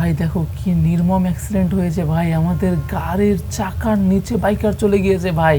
ভাই, দেখো কি নির্মম অ্যাক্সিডেন্ট হয়েছে ভাই। আমাদের গাড়ির চাকার নিচে বাইকার চলে গিয়েছে ভাই।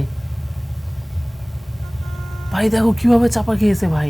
ভাই, দেখো কীভাবে চাপা খেয়েছে ভাই।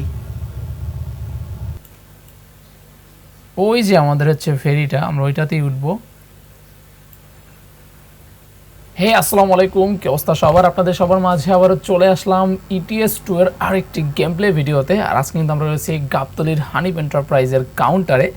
ওই যে আমাদের হচ্ছে ফেরিটা, আমরা ওইটাতেই উঠবো। হে, আসসালামু আলাইকুম। কি অবস্থা সবার? আপনাদের সবার মাঝে আবারও চলে আসলাম E ইটিএস টু এর আরেকটি গেম প্লে ভিডিওতে আর আজকে কিন্তু আমরা রয়েছি গাবতলির হানিপ এন্টারপ্রাইজের কাউন্টারে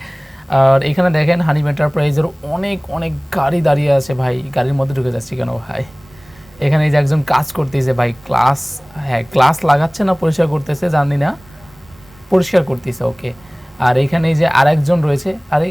আর এখানে দেখেন হানিপ এন্টারপ্রাইজের অনেক অনেক গাড়ি দাঁড়িয়ে আছে ভাই। গাড়ির মধ্যে ঢুকে যাচ্ছি কেন ভাই? এখানে যে একজন কাজ করতেছে ভাই ক্লাস হ্যাঁ ক্লাস লাগাচ্ছে না, পরিষ্কার করতেছে জানি না? পরিষ্কার করতেছে ওকে আর এখানে যে আরেকজন রয়েছে, আরে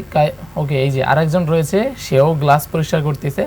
ওকে এই যে আরেকজন রয়েছে, সেও গ্লাস পরিষ্কার করতেছে।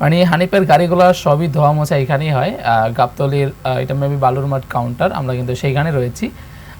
মানে হানিপের গাড়িগুলো সবই ধোয়া মোছা এখানেই হয়। গাবতলির এটা মেবি বালুরমাঠ কাউন্টার আমরা কিন্তু সেইখানে রয়েছি।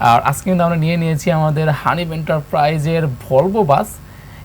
আর আজকে কিন্তু আমরা নিয়ে নিয়েছি আমাদের হানিপ এন্টারপ্রাইজের ভলভো বাস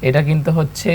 এটা কিন্তু হচ্ছে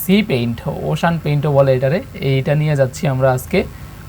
সি পেইন্ট ওশান পেইন্টও বলে এটারে। এইটা নিয়ে যাচ্ছি আমরা আজকে।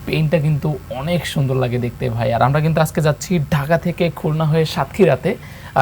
পেইন্টটা কিন্তু অনেক সুন্দর লাগে দেখতে ভাই। আর আমরা কিন্তু আজকে যাচ্ছি ঢাকা থেকে খুলনা হয়ে সাতক্ষীরাতে।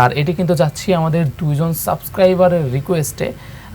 আর এটি কিন্তু যাচ্ছি আমাদের দুইজন সাবস্ক্রাইবারের রিকোয়েস্টে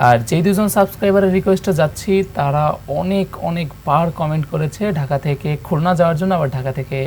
আর যেই দুজন সাবস্ক্রাইবারের রিকোয়েস্টে যাচ্ছি, তারা অনেক অনেক বার কমেন্ট করেছে ঢাকা থেকে খুলনা যাওয়ার জন্য, আবার ঢাকা থেকে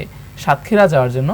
সাতক্ষীরা যাওয়ার জন্য।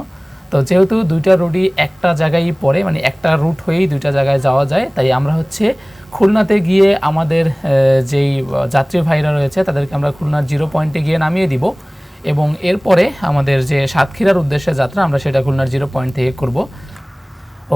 তো যেহেতু দুইটা রুটই একটা জায়গায় পড়ে মানে একটা রুট হয়েই দুইটা জায়গায় যাওয়া যায়, তাই আমরা হচ্ছে খুলনাতে গিয়ে আমাদের যেই যাত্রী ভাইরা রয়েছে তাদেরকে আমরা খুলনার জিরো পয়েন্টে গিয়ে নামিয়ে দিব এবং এরপরে আমাদের যে সাতক্ষীরার উদ্দেশ্যে যাত্রা, আমরা সেটা খুলনার জিরো পয়েন্ট থেকে করব।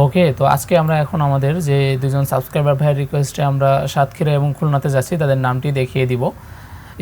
ওকে, তো আজকে আমরা এখন আমাদের যে দুজন সাবস্ক্রাইবার ভাইয়ের রিকোয়েস্টে আমরা সাতক্ষীরা এবং খুলনাতে যাচ্ছি, তাদের নামটি দেখিয়ে দিব।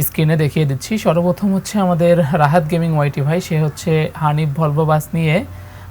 স্ক্রিনে দেখিয়ে দিচ্ছি। সর্বপ্রথম হচ্ছে আমাদের রাহাত গেমিং ওয়াইটি ভাই। সে হচ্ছে হানিফ ভলভো বাস নিয়ে,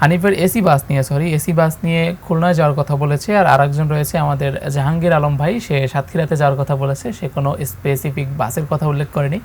হানিফের এসি বাস নিয়ে সরি এসি বাস নিয়ে খুলনায় যাওয়ার কথা বলেছে। আর আরেকজন রয়েছে আমাদের জাহাঙ্গীর আলম ভাই। সে সাতক্ষীরাতে যাওয়ার কথা বলেছে। সে কোনো স্পেসিফিক বাসের কথা উল্লেখ করেনি।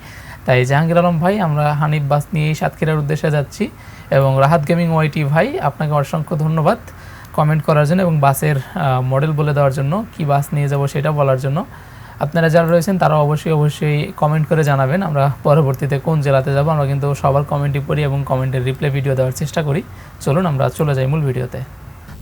তাই জাহাঙ্গীর আলম ভাই, আমরা হানিফ বাস নিয়েই সাতক্ষীরার উদ্দেশ্যে যাচ্ছি। এবং রাহাত গেমিং ওয়াইটি ভাই, আপনাকে অসংখ্য ধন্যবাদ কমেন্ট করার জন্য এবং বাসের মডেল বলে দেওয়ার জন্য, কি বাস নিয়ে যাব সেটা বলার জন্য। আপনারা যারা রয়েছেন, তারা অবশ্যই অবশ্যই কমেন্ট করে জানাবেন। আমরা পরবর্তীতে কোন জেলাতে যাব, আমরা কিন্তু সবার কমেন্টই পড়ি এবং কমেন্টের রিপ্লাই ভিডিও দেওয়ার চেষ্টা করি। চলুন, আমরা চলে যাই মূল ভিডিওতে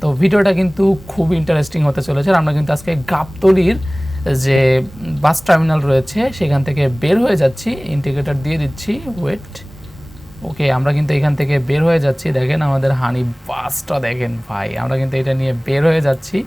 তো। ভিডিওটা কিন্তু খুব ইন্টারেস্টিং হতে চলেছে আমরা কিন্তু আজকে গাবতলির যে বাস টার্মিনাল রয়েছে, সেখান থেকে বের হয়ে যাচ্ছি। ইন্ডিকেটর দিয়ে দিচ্ছি ওয়েট ওকে আমরা কিন্তু এখান থেকে বের হয়ে যাচ্ছি। দেখেন আমাদের হানি বাসটা দেখেন ভাই, আমরা কিন্তু এটা নিয়ে বের হয়ে যাচ্ছি।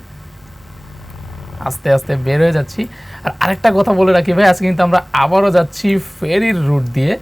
আস্তে আস্তে বের হয়ে যাচ্ছি। আর আরেকটা কথা বলে রাখি ভাই, আজকে কিন্তু আমরা আবারও যাচ্ছি ফেরির রুট দিয়ে।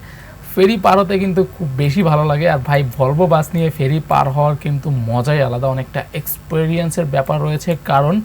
ফেরি পার হতে কিন্তু খুব বেশি ভালো লাগে আর ভাই ভলভো বাস নিয়ে ফেরি পার হওয়ার কিন্তু মজাই আলাদা, অনেকটা এক্সপেরিয়েন্সের ব্যাপার রয়েছে। কারণ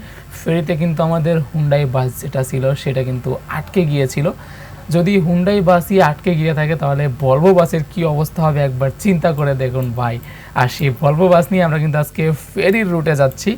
ফেরিতে কিন্তু আমাদের হুন্ডাই বাস যেটা ছিল, সেটা কিন্তু আটকে গিয়েছিল। যদি হুন্ডাই বাসই আটকে গিয়ে থাকে, তাহলে ভলভো বাসের কি অবস্থা হবে একবার চিন্তা করে দেখুন ভাই। আর সেই ভলভো বাস নিয়ে আমরা কিন্তু আজকে ফেরির রুটে যাচ্ছি।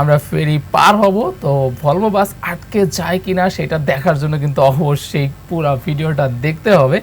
আমরা ফেরি পার হব, তো ভলভো বাস আটকে যায় কিনা সেটা দেখার জন্য কিন্তু অবশ্যই পুরো ভিডিওটা দেখতে হবে।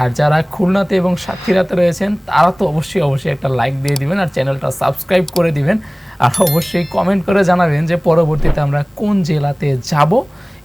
আর যারা খুলনাতে এবং সাতক্ষীরাতে রয়েছেন, তারা তো অবশ্যই অবশ্যই একটা লাইক দিয়ে দিবেন আর চ্যানেলটা সাবস্ক্রাইব করে দিবেন। আর অবশ্যই কমেন্ট করে জানাবেন যে পরবর্তীতে আমরা কোন জেলাতে যাব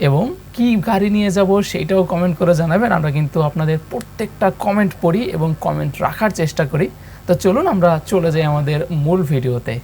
এবং কি গাড়ি নিয়ে যাব সেইটাও কমেন্ট করে জানাবেন। আমরা কিন্তু আপনাদের প্রত্যেকটা কমেন্ট পড়ি এবং কমেন্ট রাখার চেষ্টা করি। তো চলুন, আমরা চলে যাই আমাদের মূল ভিডিওতে।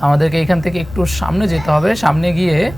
আমাদেরকে এখান থেকে একটু সামনে যেতে হবে। সামনে গিয়ে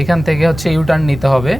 এখান থেকে হচ্ছে ইউটার্ন নিতে হবে।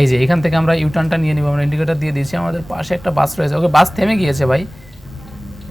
এই যে, এখান থেকে আমরা ইউটার্নটা নিয়ে নিব। আমরা ইন্ডিকেটার দিয়ে দিয়েছি। আমাদের পাশে একটা বাস রয়েছে। ওকে বাস থেমে গিয়েছে ভাই।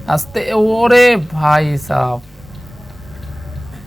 আস্তে, ওরে ভাই সাহ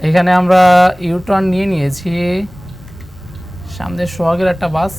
এখানে আমরা ইউটার্ন নিয়ে নিয়েছি। সামনে সোহাগের একটা বাস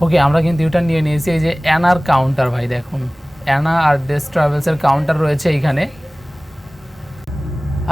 ওকে, আমরা কিন্তু ইউটার্ন নিয়ে নিয়েছি। এই যে অ্যানার কাউন্টার ভাই, দেখুন। অ্যানা আর ডেস ট্রাভেলসের কাউন্টার রয়েছে এইখানে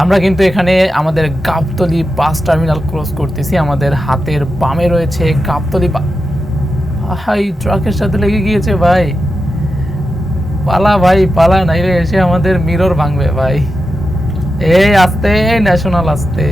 আমরা কিন্তু এখানে আমাদের গাবতলি বাস টার্মিনাল ক্রস করতেছি। আমাদের হাতের বামে রয়েছে গাবতলি ভাই ট্রাকের সাথে লেগে গিয়েছে ভাই। পালা ভাই, পালা, নাইলে এসে আমাদের মিরর ভাঙবে ভাই। এই আসতে ন্যাশনাল আসতে।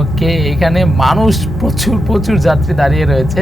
ওকে এখানে মানুষ প্রচুর প্রচুর যাত্রী দাঁড়িয়ে রয়েছে।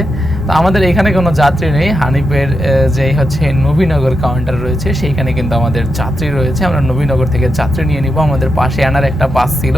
তো আমাদের এখানে কোনো যাত্রী নেই। হানিফের যে হচ্ছে নবীনগর কাউন্টার রয়েছে, সেইখানে কিন্তু আমাদের যাত্রী রয়েছে। আমরা নবীনগর থেকে যাত্রী নিয়ে নিব। আমাদের পাশে আনার একটা বাস ছিল।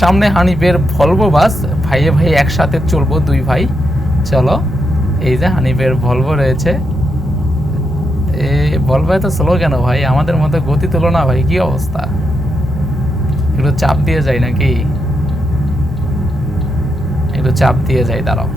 সামনে হানিফের ভলভো বাস। ভাইয়ে ভাই একসাথে চলবো দুই ভাই। চলো, এই যে হানিফের ভলভো রয়েছে। এ ভলভো এত স্লো কেন ভাই? আমাদের মধ্যে গতি তুলো না ভাই, কি অবস্থা? একটু চাপ দিয়ে যাই নাকি? একটু চাপ দিয়ে যাই, দাঁড়াও।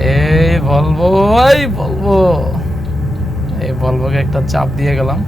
এই বলব এই বলব। এই বলবোকে একটা চাপ দিয়ে গেলাম।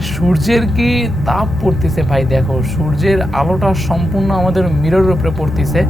সূর্যের কি তাপ পড়তেছে ভাই? দেখো, সূর্যের আলোটা সম্পূর্ণ আমাদের মিররের উপরে পড়তেছে।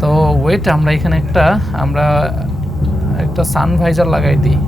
তো ওয়েট আমরা এখানে একটা, আমরা একটা সানভাইজার লাগাই দিই।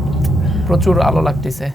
প্রচুর আলো লাগতেছে।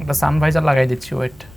একটা সানভাইজার লাগাই দিচ্ছি ওয়েট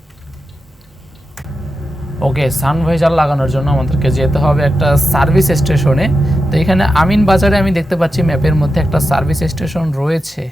ওকে, সানভাইজার লাগানোর জন্য আমাদেরকে যেতে হবে একটা সার্ভিস স্টেশনে। তো এখানে আমিন বাজারে আমি দেখতে পাচ্ছি ম্যাপের মধ্যে একটা সার্ভিস স্টেশন রয়েছে,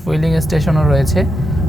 ফুয়েলিং স্টেশনও রয়েছে।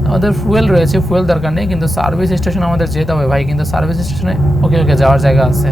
আমাদের ফুয়েল রয়েছে, ফুয়েল দরকার নেই, কিন্তু সার্ভিস স্টেশন আমাদের যেতে হবে ভাই, কিন্তু সার্ভিস স্টেশনে ওকে ওকে যাওয়ার জায়গা আছে।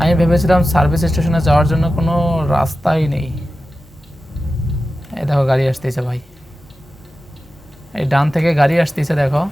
আমি ভেবেছিলাম সার্ভিস স্টেশনে যাওয়ার জন্য কোনো রাস্তাই নেই। এই দেখো, গাড়ি আসতেছে ভাই। এই ডান থেকে গাড়ি আসতেছে, দেখো।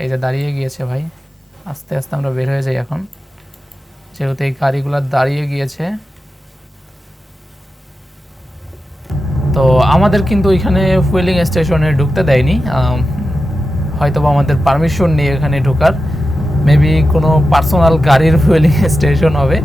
এই যে দাঁড়িয়ে গিয়েছে ভাই আস্তে আস্তে আমরা বের হয়ে যাই এখন। যেহেতু এই গাড়িগুলো দাঁড়িয়ে গিয়েছে। তো আমাদের কিন্তু এখানে ফুয়েলিং স্টেশনে ঢুকতে দেয়নি আম, হয়তোবা আমাদের পারমিশন নেই এখানে ঢোকার। মেবি কোনো পার্সোনাল গাড়ির ফুয়েলিং স্টেশন হবে।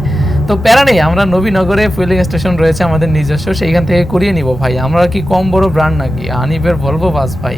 তো প্যারা নেই আমরা নবীনগরে ফুয়েলিং স্টেশন রয়েছে আমাদের নিজস্ব সেইখান থেকে করিয়ে নিব ভাই। আমরা কি কম বড় ব্র্যান্ড নাকি? আনিবের বলব বাস ভাই।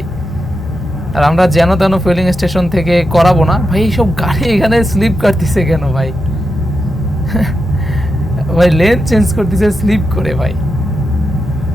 আর আমরা যেন তেন ফুয়েলিং স্টেশন থেকে করাবো না। ভাই, এইসব গাড়ি এখানে স্লিপ কাটতেছে কেন ভাই? ভাই লেন চেঞ্জ করতেছে স্লিপ করে ভাই।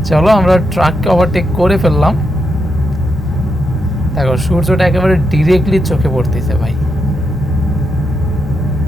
চলো, আমরা ট্রাককে ওভারটেক করে ফেললাম। দেখো, সূর্যটা একেবারে ডিরেক্টলি চোখে পড়তেছে ভাই।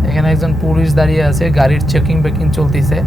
এখানে একজন পুলিশ দাঁড়িয়ে আছে, গাড়ির চেকিং বেকিং চলতেছে।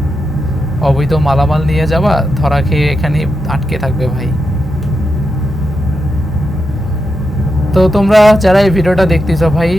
অবৈধ মালামাল নিয়ে যাবা, ধরা খেয়ে এখানে আটকে থাকবে ভাই। তো তোমরা যারা এই ভিডিওটা দেখতেছো ভাই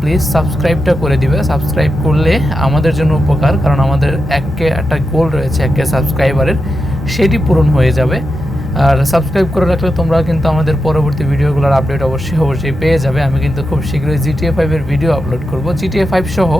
প্লিজ সাবস্ক্রাইবটা করে দিবে। সাবস্ক্রাইব করলে আমাদের জন্য উপকার, কারণ আমাদের এককে একটা গোল রয়েছে এককে সাবস্ক্রাইবারের সেটি পূরণ হয়ে যাবে। আর সাবস্ক্রাইব করে রাখলে তোমরা কিন্তু আমাদের পরবর্তী ভিডিওগুলোর আপডেট অবশ্যই অবশ্যই পেয়ে যাবে। আমি কিন্তু খুব শীঘ্রই জিটিএ ফাইভের ভিডিও আপলোড করব। জিটিএ ফাইভ সহ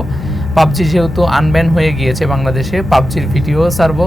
পাবজি যেহেতু আনব্যান হয়ে গিয়েছে বাংলাদেশে পাবজির ভিডিও ছাড়বো।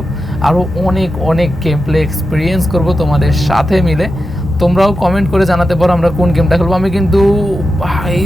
আরও অনেক অনেক গেম প্লে এক্সপিরিয়েন্স করব তোমাদের সাথে মিলে। তোমরাও কমেন্ট করে জানাতে পারো আমরা কোন গেমটা খেলব। আমি কিন্তু ভাই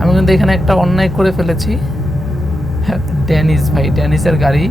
আমি কিন্তু এখানে একটা অন্যায় করে ফেলেছি। হ্যাঁ, ড্যানিস ভাই ড্যানিসের গাড়ি।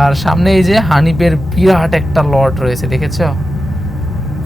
আর সামনে এই যে হানিপের বিরাট একটা লট রয়েছে দেখেছ?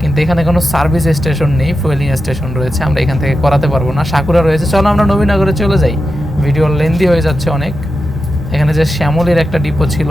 কিন্তু এখানে কোনো সার্ভিস স্টেশন নেই ফুয়েলিং স্টেশন রয়েছে। আমরা এখান থেকে করাতে পারব না। সাকুরা রয়েছে। চলো আমরা নবীনগরে চলে যাই। ভিডিও লেন্দি হয়ে যাচ্ছে অনেক। এখানে যে শ্যামলির একটা ডিপো ছিল।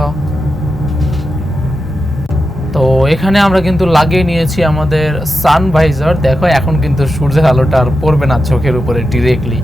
তো এখানে আমরা কিন্তু লাগিয়ে নিয়েছি আমাদের সানভাইজার। দেখো, এখন কিন্তু সূর্যের আলোটা আর পড়বে না চোখের উপরে ডিরেক্টলি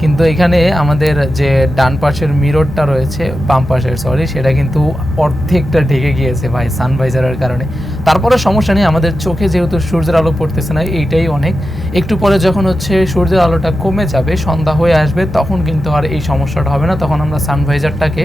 কিন্তু এখানে আমাদের যে ডান পাশের মিররটা রয়েছে, বাম পাশের সরি সেটা কিন্তু অর্ধেকটা ঢেকে গিয়েছে ভাই সানভাইজারের কারণে। তারপরে সমস্যা নেই, আমাদের চোখে যেহেতু সূর্যের আলো পড়তেছে না, এইটাই অনেক। একটু পরে যখন হচ্ছে সূর্যের আলোটা কমে যাবে, সন্ধ্যা হয়ে আসবে, তখন কিন্তু আর এই সমস্যাটা হবে না, তখন আমরা সানভাইজারটাকে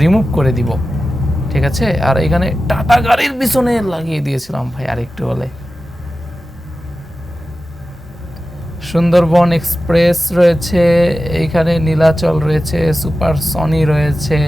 রিমুভ করে দিব। ঠিক আছে? আর এখানে টাটা গাড়ির পিছনে লাগিয়ে দিয়েছিলাম ভাই, আরেকটু হলে। সুন্দরবন এক্সপ্রেস রয়েছে, এইখানে নীলাচল রয়েছে, সুপার সনি রয়েছে।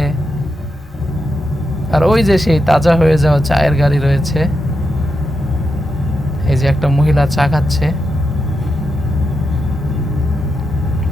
আর ওই যে সেই তাজা হয়ে যাওয়া চায়ের গাড়ি রয়েছে। এই যে একটা মহিলা চা খাচ্ছে।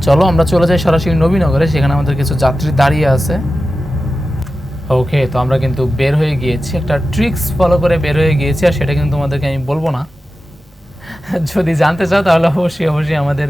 চলো আমরা চলে যাই সরাসরি নবীনগরে, সেখানে আমাদের কিছু যাত্রী দাঁড়িয়ে আছে। ওকে তো আমরা কিন্তু বের হয়ে গিয়েছি, একটা ট্রিক্স ফলো করে বের হয়ে গিয়েছি, আর সেটা কিন্তু তোমাদেরকে আমি বলব না। যদি জানতে চাও, তাহলে অবশ্যই অবশ্যই আমাদের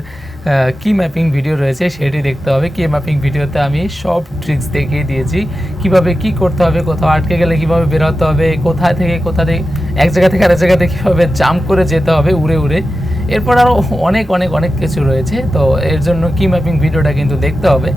কি ম্যাপিং ভিডিও রয়েছে, সেটি দেখতে হবে। কি ম্যাপিং ভিডিওতে আমি সব ট্রিক্স দেখিয়ে দিয়েছি। কীভাবে কি করতে হবে, কোথাও আটকে গেলে কীভাবে বেরোতে হবে, কোথায় থেকে, কোথা থেকে, এক জায়গা থেকে আরেক জায়গাতে কীভাবে জাম্প করে যেতে হবে, উড়ে উড়ে। এরপর আরও অনেক অনেক অনেক কিছু রয়েছে। তো এর জন্য কি ম্যাপিং ভিডিওটা কিন্তু দেখতে হবে।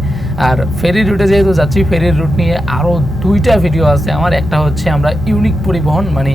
আর ফেরি রুটে যেহেতু যাচ্ছি ফেরির রুট নিয়ে আরও দুইটা ভিডিও আছে। আমার একটা হচ্ছে আমরা ইউনিক পরিবহন মানে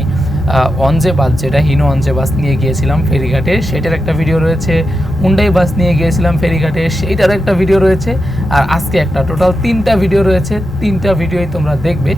অঞ্জে বাস, যেটা হিনো অঞ্জে বাস নিয়ে গিয়েছিলাম ফেরিঘাটে, সেটার একটা ভিডিও রয়েছে। হুন্ডাই বাস নিয়ে গিয়েছিলাম ফেরিঘাটে সেইটার একটা ভিডিও রয়েছে। আর আজকে একটা টোটাল তিনটা ভিডিও রয়েছে। তিনটা ভিডিওই তোমরা দেখবে।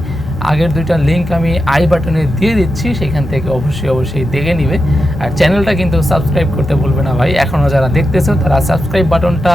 আগের দুইটা লিঙ্ক আমি আই বাটনে দিয়ে দিচ্ছি, সেখান থেকে অবশ্যই অবশ্যই দেখে নিবে। আর চ্যানেলটা কিন্তু সাবস্ক্রাইব করতে ভুলবে না ভাই। এখনও যারা দেখতেছো, তারা সাবস্ক্রাইব বাটনটা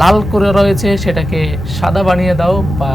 লাল করে রয়েছে, সেটাকে সাদা বানিয়ে দাও বা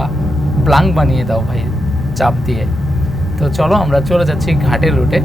ব্লাঙ্ক বানিয়ে দাও ভাই, চাপ দিয়ে। তো চলো আমরা চলে যাচ্ছি ঘাটের রুটে।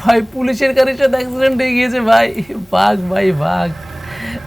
ভাই, পুলিশের গাড়ির সাথে অ্যাক্সিডেন্ট হয়ে গিয়েছে ভাই। বাঘ ভাই, বাঘ।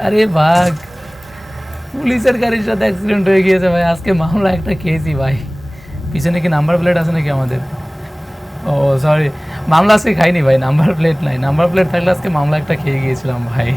আরে বাঘ। পুলিশের গাড়ির সাথে অ্যাক্সিডেন্ট হয়ে গিয়েছে ভাই। আজকে মামলা একটা খেয়েছি ভাই। পিছনে কি নাম্বার প্লেট আছে নাকি আমাদের? ও সরি মামলা আজকে খাইনি ভাই নাম্বার প্লেট নাই। নাম্বার প্লেট থাকলে আজকে মামলা একটা খেয়ে গিয়েছিলাম ভাই।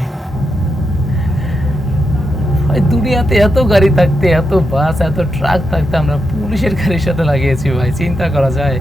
ভাই, দুনিয়াতে এত গাড়ি থাকতে, এত বাস এত ট্রাক থাকতে আমরা পুলিশের গাড়ির সাথে লাগিয়েছি ভাই। চিন্তা করা যায়।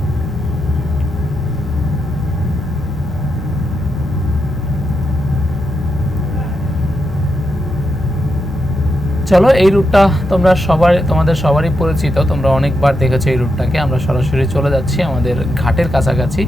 চলো, এই রুটটা তোমরা সবার, তোমাদের সবারই পরিচিত, তোমরা অনেকবার দেখেছ এই রুটটাকে, আমরা সরাসরি চলে যাচ্ছি আমাদের ঘাটের কাছাকাছি।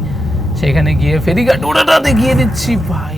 সেখানে গিয়ে ফেরিঘাট ওটাটা দেখিয়ে দিচ্ছি, ভাই।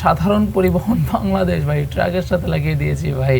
সাধারণ পরিবহন বাংলাদেশ, ভাই, ট্রাকের সাথে লাগিয়ে দিয়েছি, ভাই।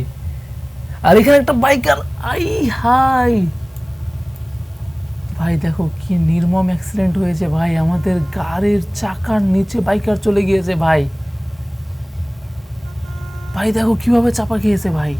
আর এখানে একটা বাইকার, আই হাই। ভাই, দেখো, কি নির্মম অ্যাক্সিডেন্ট হয়েছে, ভাই। আমাদের গাড়ির চাকার নিচে বাইকার চলে গিয়েছে, ভাই। ভাই, দেখো কীভাবে চাপা খেয়েছে ভাই।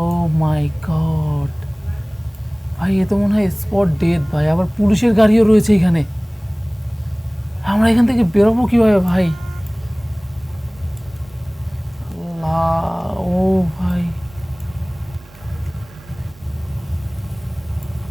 ও মাই গড ভাই, এ তো মনে হয় স্পট ডেথ ভাই, আবার পুলিশের গাড়িও রয়েছে এখানে। আমরা এখান থেকে বেরোবো কীভাবে ভাই? ও ভাই।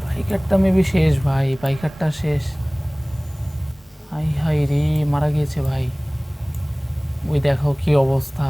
বাইকারটা মেবি শেষ ভাই বাইকারটা শেষ। হাই হাই রে, মারা গিয়েছে ভাই। ওই দেখো কি অবস্থা।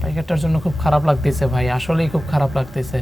বাইকারটার জন্য খুব খারাপ লাগতেছে ভাই, আসলেই খুব খারাপ লাগতেছে।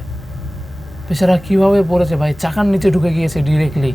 বেচারা কীভাবে পড়েছে ভাই, চাকার নিচে ঢুকে গিয়েছে ডিরেক্টলি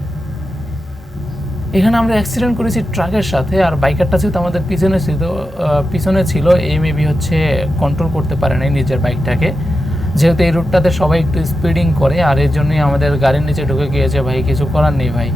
এখানে আমরা অ্যাক্সিডেন্ট করেছি ট্রাকের সাথে আর বাইকারটা যেহেতু আমাদের পিছনে ছিল পিছনে ছিল, এই মেবি হচ্ছে কন্ট্রোল করতে পারে নাই নিজের বাইকটাকে যেহেতু এই রুটটাতে সবাই একটু স্পিডিং করে, আর এর জন্যই আমাদের গাড়ির নিচে ঢুকে গিয়েছে ভাই, কিছু করার নেই ভাই।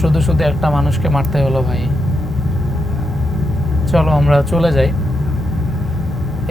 শুধু শুধু একটা মানুষকে মারতে হলো ভাই। চলো আমরা চলে যাই।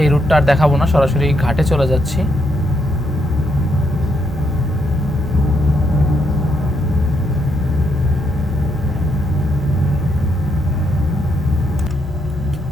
এই রুটটা আর দেখাবো না, সরাসরি ঘাটে চলে যাচ্ছি।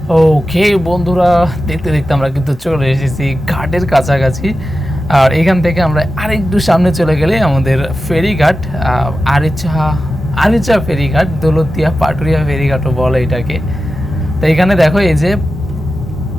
ওকে বন্ধুরা, দেখতে দেখতে আমরা কিন্তু চলে এসেছি ঘাটের কাছাকাছি। আর এখান থেকে আমরা আরেকটু সামনে চলে গেলে আমাদের ফেরিঘাট আরিচা আরিচা ফেরিঘাট দৌলতিয়া পাটুরিয়া ফেরিঘাটও বলে এটাকে। তো এখানে দেখো এই যে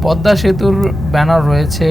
পদ্মা সেতুর ব্যানার রয়েছে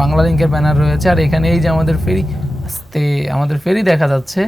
বাংলা লিঙ্কের ব্যানার রয়েছে, আর এখানে এই যে আমাদের ফেরি আস্তে, আমাদের ফেরি দেখা যাচ্ছে,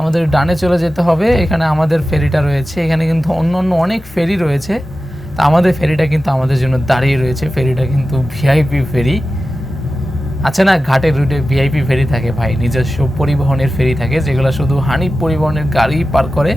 আমাদের ডানে চলে যেতে হবে, এখানে আমাদের ফেরিটা রয়েছে, এখানে কিন্তু অন্য অন্য অনেক ফেরি রয়েছে, তা আমাদের ফেরিটা কিন্তু আমাদের জন্য দাঁড়িয়ে রয়েছে, ফেরিটা কিন্তু ভিআইপি ফেরি। আছে না, ঘাটের রুটে ভিআইপি ফেরি থাকে ভাই, নিজস্ব পরিবহনের ফেরি থাকে, যেগুলো শুধু হানি পরিবহনের গাড়ি পার করে,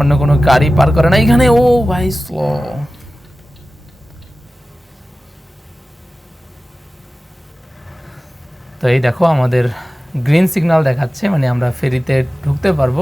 অন্য কোনো গাড়ি পার করে না। এখানে ও ভাই স্লো তো এই দেখো, আমাদের গ্রিন সিগন্যাল দেখাচ্ছে মানে আমরা ফেরিতে ঢুকতে পারব।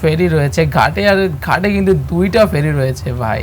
ফেরি রয়েছে ঘাটে, আর ঘাটে কিন্তু দুইটা ফেরি রয়েছে ভাই।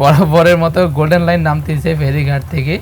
বরাবরের মতো গোল্ডেন লাইন নামতেছে ফেরিঘাট থেকে।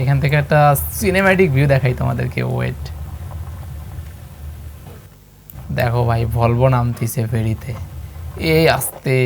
এখান থেকে একটা সিনেম্যাটিক ভিউ দেখাই তোমাদেরকে ওয়েট দেখো ভাই ভলভো নামতেছে ফেরিতে। এই আসতে।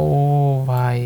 ও ভাই,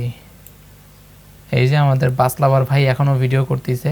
এই যে আমাদের বাসলাবার ভাই এখনও ভিডিও করতেছে।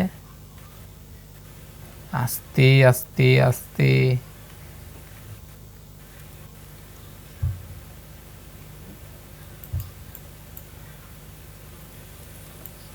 আস্তে আস্তে আস্তে।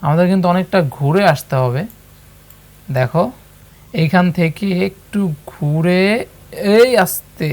আমাদের কিন্তু অনেকটা ঘুরে আসতে হবে। দেখো, এইখান থেকে একটু ঘুরে, এই আসতে।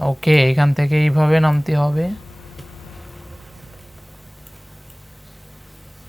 ওকে, এখান থেকে এইভাবে নামতে হবে।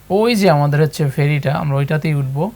ওই যে আমাদের হচ্ছে ফেরিটা, আমরা ওইটাতেই উঠবো।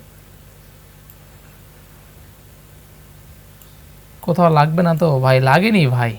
কোথাও লাগবে না তো? ভাই, লাগেনি ভাই।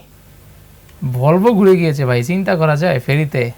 ভলভো ঘুরে গিয়েছে ভাই, চিন্তা করা যায় ফেরিতে।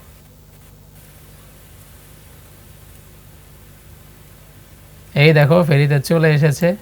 এই দেখো, ফেরিতে চলে এসেছে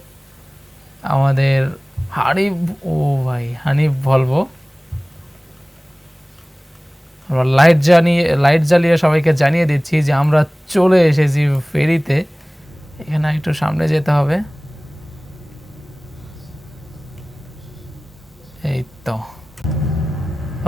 আমাদের হানিফ। ও ভাই, হানিফ ভলভো। আমরা লাইট জ্বালিয়ে লাইট জ্বালিয়ে সবাইকে জানিয়ে দিচ্ছি যে আমরা চলে এসেছি ফেরিতে। এখানে একটু সামনে যেতে হবে। এই তো।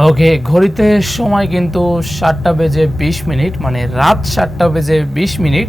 ওকে ঘড়িতে সময় কিন্তু সাতটা বেজে বিশ মিনিট মানে রাত সাতটা বেজে বিশ মিনিট।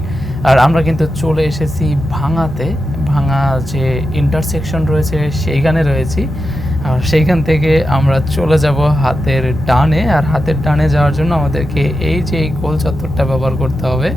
আর আমরা কিন্তু চলে এসেছি ভাঙাতে। ভাঙা যে ইন্টারসেকশন রয়েছে, সেইখানে রয়েছি। আর সেইখান থেকে আমরা চলে যাব হাতের ডানে, আর হাতের ডানে যাওয়ার জন্য আমাদেরকে এই যে এই গোল চত্বরটা ব্যবহার করতে হবে।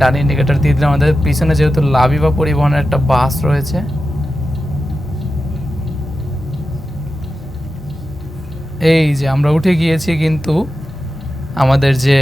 ডান ইন্ডিকেটার দিয়ে দিলে আমাদের। পিছনে যেহেতু লাভি বা পরিবহনের একটা বাস রয়েছে। এই যে আমরা উঠে গিয়েছি কিন্তু আমাদের যে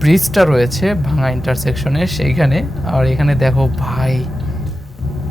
ব্রিজটা রয়েছে ভাঙা ইন্টারসেকশনে সেইখানে। আর এখানে দেখো ভাই,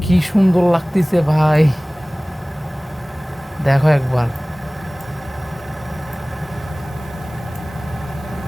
কি সুন্দর লাগতেছে ভাই। দেখো একবার।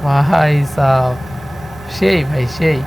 ভাই সাহ সেই ভাই, সেই।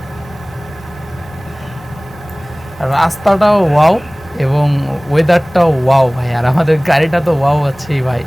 রাস্তাটাও ওয়াও এবং ওয়েদারটাও ওয়াও ভাই, আর আমাদের গাড়িটা তো ওয়াও আছেই ভাই।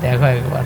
দেখো একবার।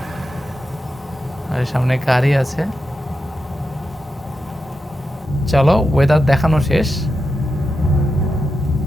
আর সামনে গাড়ি আছে। চলো ওয়েদার দেখানো শেষ।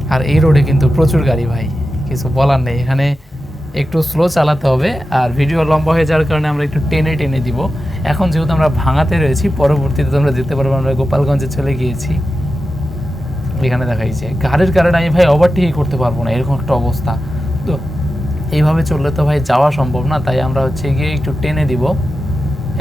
আর এই রোডে কিন্তু প্রচুর গাড়ি ভাই, কিছু বলার নেই। এখানে একটু স্লো চালাতে হবে, আর ভিডিও লম্বা হয়ে যাওয়ার কারণে আমরা একটু টেনে টেনে দিব। এখন যেহেতু আমরা ভাঙাতে রয়েছি, পরবর্তীতে তোমরা দেখতে পারব আমরা গোপালগঞ্জে চলে গিয়েছি। এখানে দেখাইছে গাড়ির কারণে আমি ভাই ওভারটেকই করতে পারব না, এরকম একটা অবস্থা। তো এইভাবে চললে তো ভাই যাওয়া সম্ভব না, তাই আমরা হচ্ছে গিয়ে একটু টেনে দিব।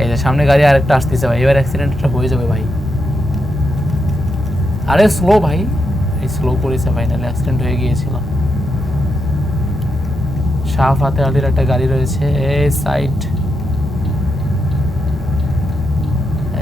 এই যে সামনে গাড়ি আরেকটা আসতেছে ভাই, এবার অ্যাক্সিডেন্টটা হয়ে যাবে ভাই। আরে স্লো ভাই, এই স্লো করেছে ভাই, নাহলে অ্যাক্সিডেন্ট হয়ে গিয়েছিল। ফাতে আলির একটা গাড়ি রয়েছে। এই সাইড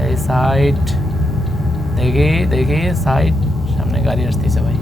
এই সাইড দেখি দেখি সাইড সামনে গাড়ি আসতেছে ভাই।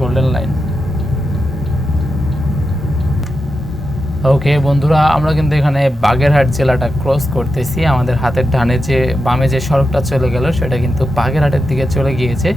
গোল্ডেন লাইন ওকে, বন্ধুরা, আমরা কিন্তু এখানে বাগেরহাট জেলাটা ক্রস করতেছি। আমাদের হাতের ডানে যে, বামে যে সড়কটা চলে গেল, সেটা কিন্তু বাগেরহাটের দিকে চলে গিয়েছে।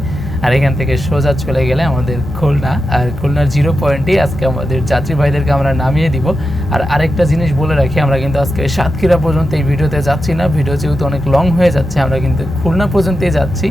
আর এখান থেকে সোজা চলে গেলে আমাদের খুলনা। আর খুলনার জিরো পয়েন্টেই আজকে আমাদের যাত্রী ভাইদেরকে আমরা নামিয়ে দিব। আর আরেকটা জিনিস বলে রাখি, আমরা কিন্তু আজকে সাতক্ষীরা পর্যন্ত এই ভিডিওতে যাচ্ছি না। ভিডিও যেহেতু অনেক লং হয়ে যাচ্ছে, আমরা কিন্তু খুলনা পর্যন্তই যাচ্ছি।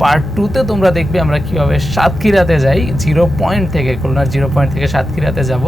পার্ট টুতে তোমরা দেখবে আমরা কীভাবে সাতক্ষীরাতে যাই। জিরো পয়েন্ট থেকে, খুলনার জিরো পয়েন্ট থেকে সাতক্ষীরাতে যাব।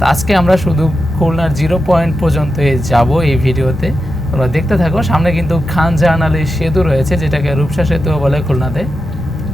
তো আজকে আমরা শুধু খুলনার জিরো পয়েন্ট পর্যন্ত যাব এই ভিডিওতে। তোমরা দেখতে থাকো। সামনে কিন্তু খান জাহান আলী সেতু রয়েছে, যেটাকে রূপসা সেতু বলে খুলনাতে।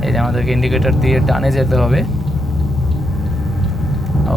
এই যে আমাদেরকে ইন্ডিকেটর দিয়ে ডানে যেতে হবে।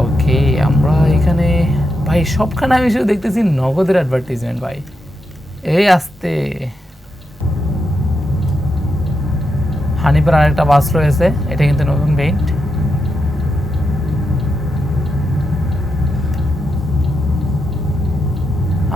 ওকে, আমরা এখানে, ভাই, সবখানে আমি শুধু দেখতেছি নগদের অ্যাডভার্টিজমেন্ট ভাই। এই আসতে। হানিপার আরেকটা বাস রয়েছে, এটা কিন্তু নতুন পেইন্ট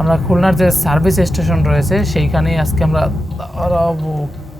আমরা খুলনার যে সার্ভিস স্টেশন রয়েছে, সেইখানেই আজকে আমরা দাঁড়াবো।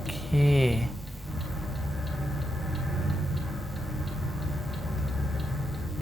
কে?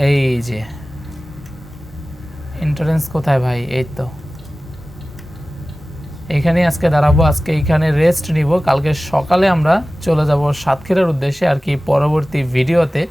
এই যে। এন্ট্রান্স কোথায় ভাই? এই তো। এইখানেই আজকে দাঁড়াবো, আজকে এইখানে রেস্ট নিব। কালকে সকালে আমরা চলে যাব সাতক্ষীরার উদ্দেশ্যে আর কি। পরবর্তী ভিডিওতে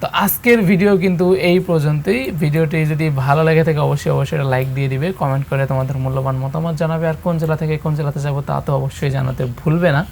তো আজকের ভিডিও কিন্তু এই পর্যন্তই। ভিডিওটি যদি ভালো লেগে থাকে, অবশ্যই অবশ্যই লাইক দিয়ে দিবে। কমেন্ট করে তোমাদের মূল্যবান মতামত জানাবে। আর কোন জেলা থেকে কোন জেলাতে যাব তা তো অবশ্যই জানাতে ভুলবে না।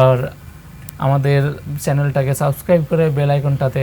আর আমাদের চ্যানেলটাকে সাবস্ক্রাইব করে বেল আইকনটাতে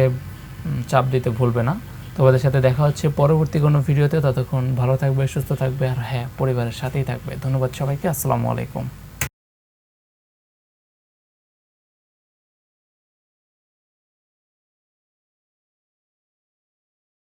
চাপ দিতে ভুলবে না। তোমাদের সাথে দেখা হচ্ছে পরবর্তী কোনো ভিডিওতে ততক্ষণ ভালো থাকবে, সুস্থ থাকবে। আর হ্যাঁ পরিবারের সাথেই থাকবে। ধন্যবাদ সবাইকে। আসসালামু আলাইকুম।